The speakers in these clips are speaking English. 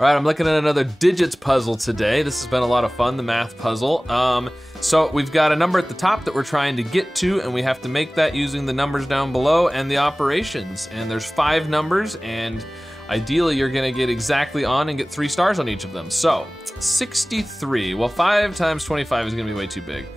All right, I'm looking at another digits puzzle today. This has been a lot of fun, the math puzzle. Um, so we've got a number at the top that we're trying to get to, and we have to make that using the numbers down below and the operations. And there's five numbers, and ideally you're gonna get exactly on and get three stars on each of them. So, 63, well five times 25 is gonna be way too big.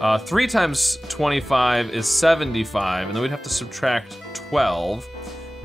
Uh, three times 25 is 75, and then we'd have to subtract 12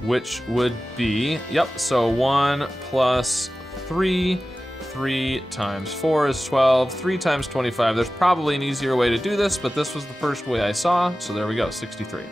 which would be, yep, so 1 plus 3, 3 times 4 is 12, 3 times 25. There's probably an easier way to do this, but this was the first way I saw, so there we go, 63.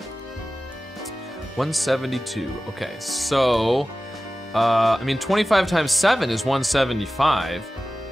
172, okay, so, uh, I mean, 25 times 7 is 175.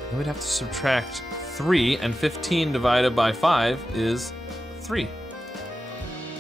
Then we'd have to subtract 3, and 15 divided by 5 is 3.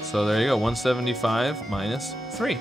So there you go, 175 minus 3.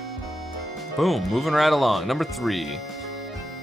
Boom, moving right along. Number three.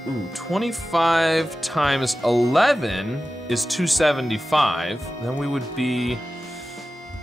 Ooh, 25 times 11 is 275. Then we would be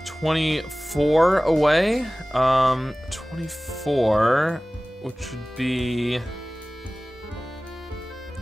24 away. Um, 24, which would be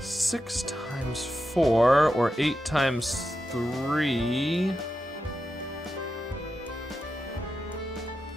six times four or eight times three.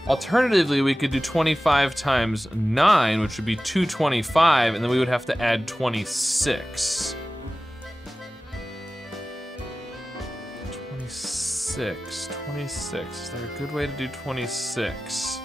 Alternatively, we could do 25 times 9, which would be 225, and then we would have to add 26. 26, 26. Is there a good way to do 26?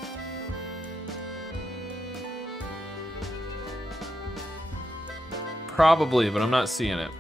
Probably, but I'm not seeing it.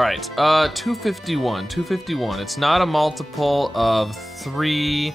All right, uh, 251, 251. It's not a multiple of three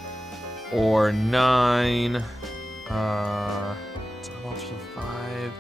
or nine. Uh, it's a multiple of five.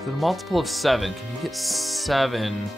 Is it a multiple of seven? Can you get seven?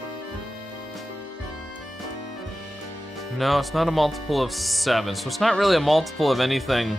No, it's not a multiple of seven, so it's not really a multiple of anything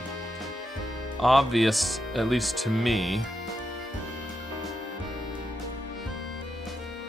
obvious, at least to me.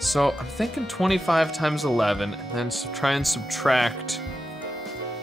So I'm thinking 25 times 11, and then try and subtract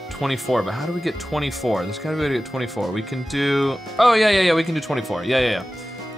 24. But how do we get 24? There's gotta be a way to get 24. We can do, oh yeah, yeah, yeah, we can do 24. Yeah, yeah, yeah.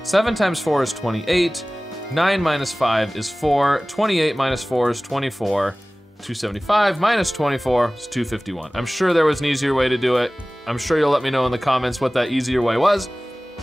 Seven times four is 28. Nine minus five is four. 28 minus four is 24. 275 minus 24 is 251. I'm sure there was an easier way to do it. I'm sure you'll let me know in the comments what that easier way was,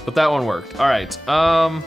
but that one worked. All right, um,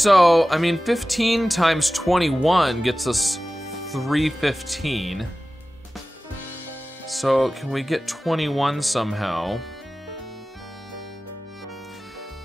so, I mean, 15 times 21 gets us 315. So, can we get 21 somehow?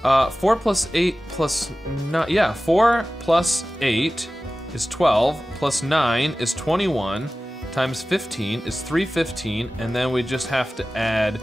Uh, 4 plus 8 plus 9, yeah, 4 plus 8 is 12, plus 9 is 21, times 15 is 315, and then we just have to add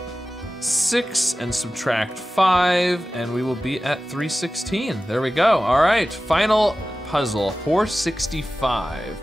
six and subtract five, and we will be at 316. There we go. All right, final puzzle, 465.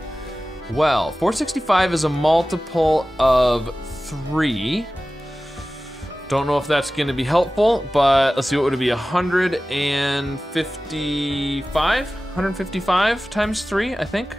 Well, 465 is a multiple of three. Don't know if that's gonna be helpful, but let's see, what would it be, 155? 155 times three, I think.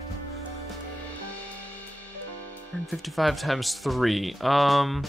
155 times three. Um,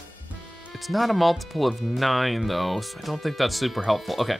it's not a multiple of nine though, so I don't think that's super helpful. Okay,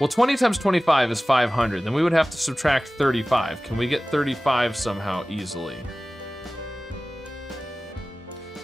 well 20 times 25 is 500, then we would have to subtract 35. Can we get 35 somehow easily?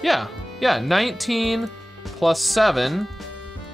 Yeah, yeah, 19 plus seven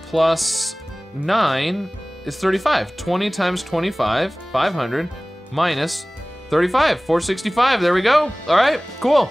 plus nine is 35. 20 times 25, 500, minus 35, 465, there we go. All right, cool.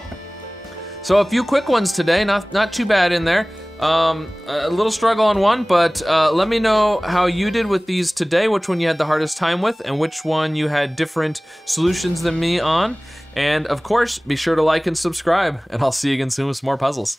So a few quick ones today, not, not too bad in there. Um, a little struggle on one, but uh, let me know how you did with these today, which one you had the hardest time with, and which one you had different solutions than me on. And of course, be sure to like and subscribe, and I'll see you again soon with some more puzzles.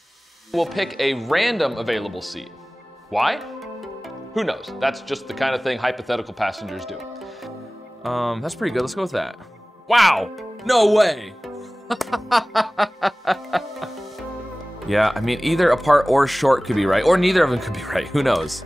We'll pick a random available seat. Why? Who knows? That's just the kind of thing hypothetical passengers do. Um, that's pretty good. Let's go with that. Wow! No way! Yeah, I mean, either a part or short could be right, or neither of them could be right, who knows?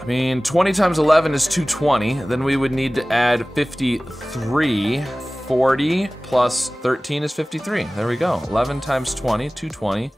I mean, 20 times 11 is 220, then we would need to add 53. 40 plus 13 is 53, there we go. 11 times 20, 220.